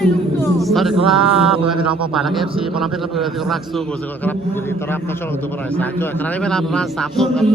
สวัสดีครับเพื่อนพี่น้องปองป่าและเอฟซีพลังเพชรระเบิดที่รักสู้กุศลครับยินดีต้อนรับเข้าช่องตัวบริษัทด้วยขณะนี้เวลาประมาณสามทุ่มครับ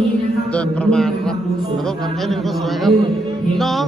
โดยประมาณครับแล้วพบกับเอ็มหนึ่งคนสวยครับ น้อง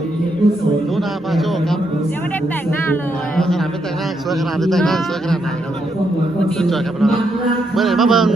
นูนาพาโชคครับยังไม่ได้แต่งหน้าเลยอ่าขนาดไม่แต่งหน้าสวยขนาดไม่แต่งหน้าสวยขนาดไหนครับสุดยอดครับพี่น้องครับเมื่อไหร่มาเบิ่ง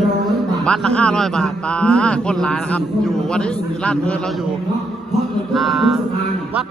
บัตรละห้าร้อยบาทไปคนหลายนะครับ อยู่วันนี้อยู่ลาดเมืองเราอยู่อ่า วัด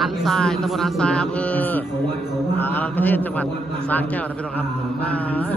อันทรายตำบลอันทรายอำเภออารันประเทศจังหวัดสระแก้วนะพี่น้องครับมา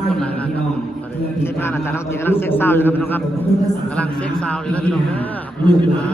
คนหลายงานครับตอนนี้ทีมงานอาจารย์น้องตีกำลังเซ็กซาวอยู่ครับพี่น้องครับกำลังเซ็กซาวอยู่นะพี่น้องเด้อครับมา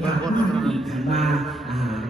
เปิดคนครับพี่น้องครับว่า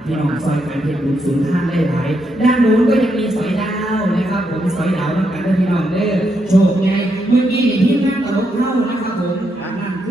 พี่น้องซอยการเพียรบุญศูนย์ท่านได้หลายด้านนู้นก็ยังมีสอยดาวนะครับผมสอยดาวแล้วกันนะพี่น้องเด้อโชคไงเมื่อกี้นี่พี่งตลกเข้านะครับผม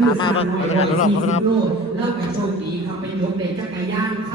ตามมาบิ่งบรรยากาศรอบๆครับแล้วก็โชคดีครับไปยกเด็กจักรยานขั้า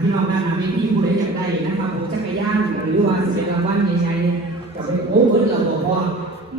ท่านพี่น้องด้านหน้ามีพี่ผู้ใดอยากได้นะครับผมจักรยานหรือว่าสิเป็นรางวัลใหญ่ๆกับไปโอ้เพิ่นเราบอกว่า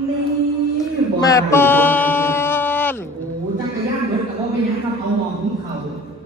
นี่บอกแม่ปอนโอ้จักรยานเหมือนกับว่าไม่ยังครับเอามองคุ้มเขา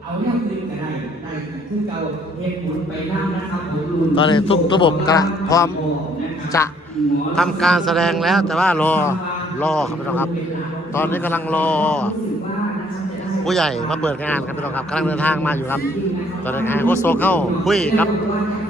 เอาเนี่ยคืนก็ได้ได้คือเก่าเฮ็ดบุญไปน้ำนะครับผมลุนตอนนี้ทุกระบบกระพร้อมจะทำการแสดงแล้วแต่ว่ารอรอครับพี่น้องครับ ตอนนี้กำลังรอ ผู้ใหญ่มาเปิดงานครับพี่น้องครับกำลังเดินทางมาอยู่ครับ ตอนนี้ให้โคชโซเข้าคุยครับ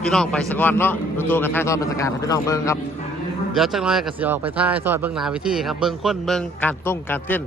พี่น้องไปสกอนเนาะดูตัวกันท้ายทอดบรรยากาศให้พี่น้องเบิ่งครับเดี๋ยวจักน่อยก็สิออกไปท้ายทอดเบื้องหน้าวิธีครับเบิ่งค้นเบิ่งการต้งการเต้น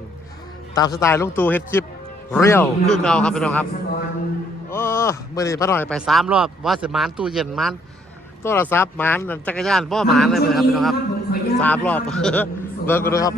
ตามสไตล์ลุงตู่เฮ็ดคลิปเรียวคือเก่าครับพี่น้องครับโอ้เมื่อนี้ป้าหน่อยไปสามรอบว่าสิมานตู้เย็นมานโทรศัพท์มานจักรยานบ่หมานเลยครับพี่น้องครับสามรอบเบิ่งกันดูครับ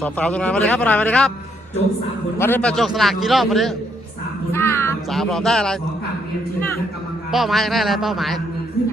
สอบถามตรงนั้นสวัสดีครับป้าหน่อยสวัสดีครับ โจกสามคนวันนี้ไปจกสลากกี่รอบวันนี้สามคนสามสามรอบได้อะไร ขอกราบเรียนเชิญคณะกรรมการเป้าหมายอยากได้อะไรเป้าหมาย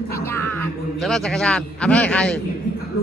จักรยานจะได้จักรยานเอาไปให้ใคร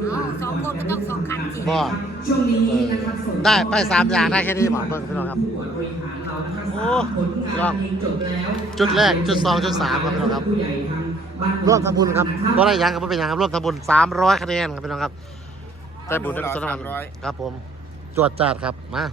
เอาสองคนก็ต้องสองคันสิบ่ช่วงนี้นะครับส่งได้ไปสามอย่างได้แค่นี้บ่เบิ่งพี่น้องครับบริหารเรานะครับโอ้ผลงานเพลงจบแล้วจุดแรกจุดสองจุดสามครับพี่น้องครับ ผู้ใหญ่ทางบ้านร่วมทำบุญครับบ่ได้หยังครับบ่เป็นหยังครับร่วมทำบุญ300คะแนนครับพี่น้องครับได้บุญได้กุศลครับผม จวดจาดครับมา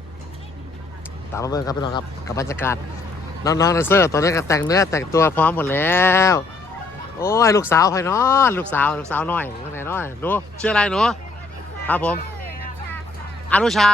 ตามมาเบิ่งครับพี่น้องครับกับบรรยากาศน้องๆในเซอร์ตอนนี้ก็แต่งเนื้อแต่งตัวพร้อมหมดแล้ว โอ้ยลูกสาวไพนอนลูกสาวลูกสาวน้อยข้างในน้อยหนูชื่ออะไรหนูครับผมอนุชา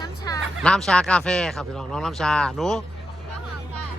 น้ำชา น้ำชากาแฟครับพี่น้องน้องน้ำชาหนู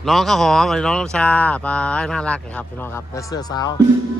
น้องข้าวหอมอันนี้น้องน้ำชาไปน่ารักครับพี่น้องครับและเสื้อสาว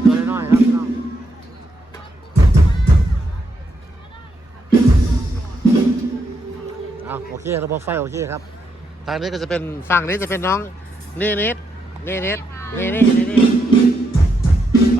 ตัวน้อยๆครับ องเอาโอเคระบบไฟโอเคครับ ทางนี้ก็จะเป็นฝั่งนี้จะเป็นน้องเนเนตเนเนตเนเนตเนเนต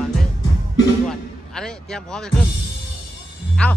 ฝั่งนี้ส่วนอันนี้เตรียมพร้อมจะขึ้น เอา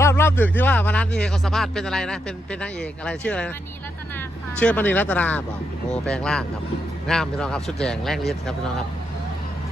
รอบรอบดึกที่ว่าวันนั้นที่เขาสัมภาษณ์เป็นอะไรนะ เป็นเป็นนางเอกอะไรชื่ออะไรมนะณีรัตนาค่ะชื่อมณีรัตนาบอกโอ้แปลงร่างครับงามพี่น้องครับชุดแดงแรงฤทธิ์ครับพี่น้องครับ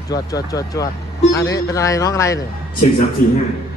จวดจวดจวดจวดอันนี้เป็นอะไรน้องอะไรเนี่ย เช็คสามสี่ห้าป้า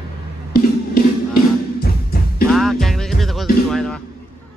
สวยๆนะวะ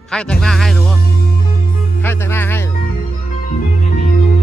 ใครแต่งหน้าให้หนูใครแต่งหน้าให้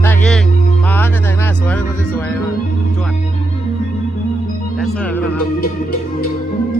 แต่งเองป้าก็แต่งหน้าสวยเป็นคนสวยๆเลยมาจวดแดนเซอร์พี่น้องครับ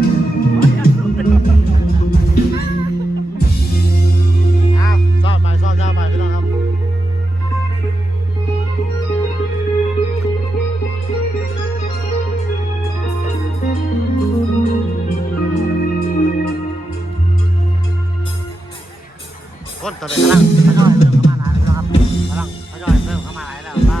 คนตัวเด็กกำลังทยอยเริ่มเข้ามาหลายแล้วครับกำลังทยอยเริ่มเข้ามาหลายแล้วมา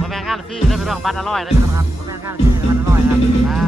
มาแบ่งงานฟรีได้ไปรองบัตรอร่อยได้ครับมาแบ่งงานฟรีได้บัตรอร่อยครับมา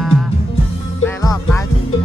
ในรอบหลายปีครับป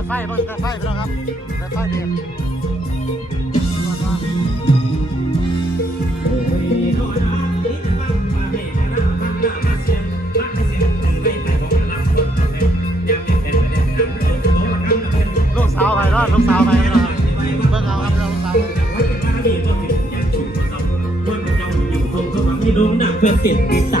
ด่ง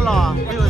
นขอส่